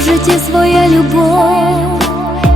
В житті своя любов,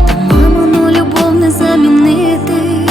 та мамину любов не замінити.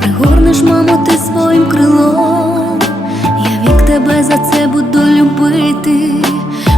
Пригорнеш, мамо, ти своїм крилом. Я вік тебе за це буду любити.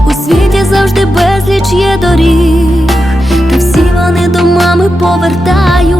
У світі завжди безліч є доріг, та всі вони до мами повертають.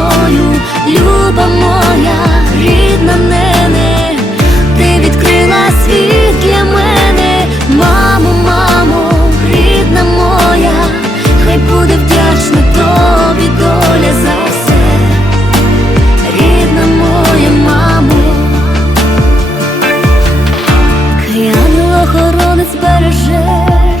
не збережеш,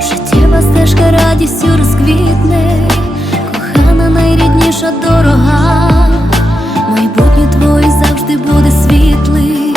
життєва стежка радістю розквітне, кохана найрідніша дорога, майбутнє твоє завжди буде світлим,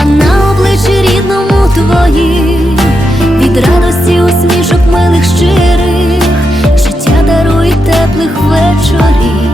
а на обличчі рідному твоїм. Від радості усмішок милих щирих, життя дарує теплих вечорів,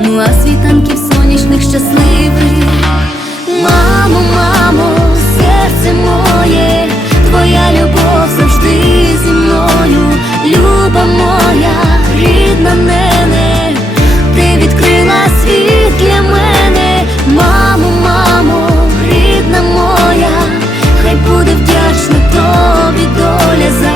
ну а світанків сонячних щасливих.